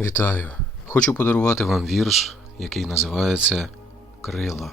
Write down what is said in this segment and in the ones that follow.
Вітаю! Хочу подарувати вам вірш, який називається Крила.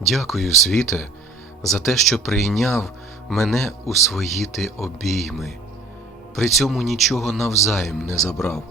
Дякую, світе, за те, що прийняв мене у свої ти обійми. При цьому нічого навзаєм не забрав,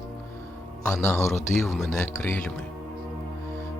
а нагородив мене крильми.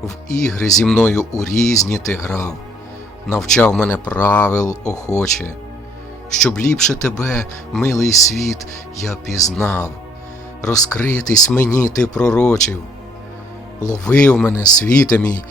В ігри зі мною у різні ти грав, навчав мене правил охоче, щоб ліпше тебе, милий світ, я пізнав розкритись мені ти пророчив, ловив мене світе мій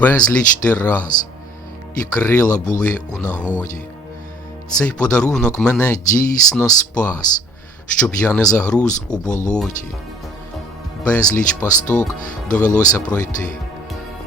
безліч ти раз, і крила були у нагоді. Цей подарунок мене дійсно спас, щоб я не загруз у болоті. Безліч пасток довелося пройти,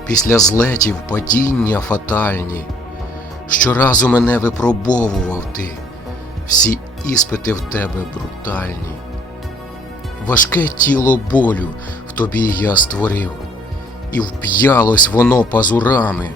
після злетів падіння фатальні. Щоразу мене випробовував ти, всі іспити в тебе брутальні. Важке тіло болю в тобі я створив, і вп'ялось воно пазурами,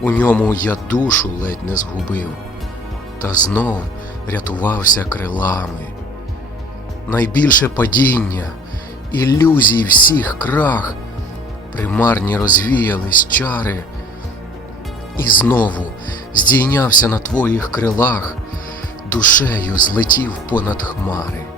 у ньому я душу ледь не згубив, та знов рятувався крилами. Найбільше падіння, ілюзій всіх крах, примарні розвіялись чари, і знову здійнявся на твоїх крилах, душею злетів понад хмари.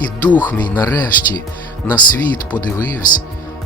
І дух мій нарешті на світ подивився,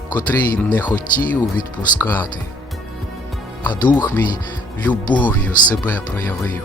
котрий не хотів відпускати, а дух мій любов'ю себе проявив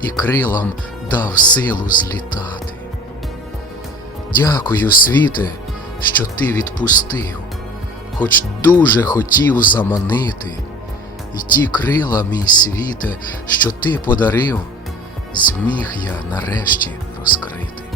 і крилам дав силу злітати. Дякую, світе, що ти відпустив, хоч дуже хотів заманити, і ті крила, мій світе, що ти подарив, зміг я нарешті розкрити.